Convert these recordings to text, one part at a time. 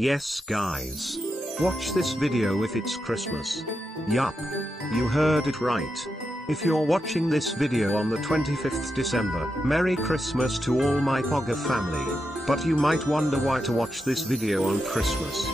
Yes guys. Watch this video if it's Christmas. Yup. You heard it right. If you're watching this video on the 25th December, Merry Christmas to all my Pogger family. But you might wonder why to watch this video on Christmas.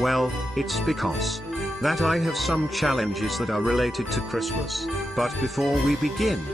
Well, it's because that I have some challenges that are related to Christmas. But before we begin,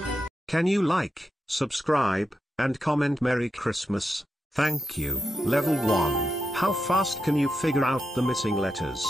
can you like, subscribe, and comment Merry Christmas? Thank you. Level 1. How fast can you figure out the missing letters?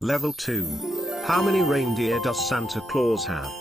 Level 2. How many reindeer does Santa Claus have?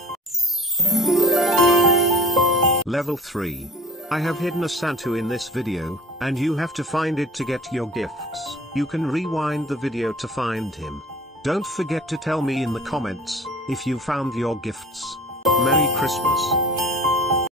Level 3. I have hidden a Santa in this video, and you have to find it to get your gifts. You can rewind the video to find him. Don't forget to tell me in the comments, if you found your gifts. Merry Christmas.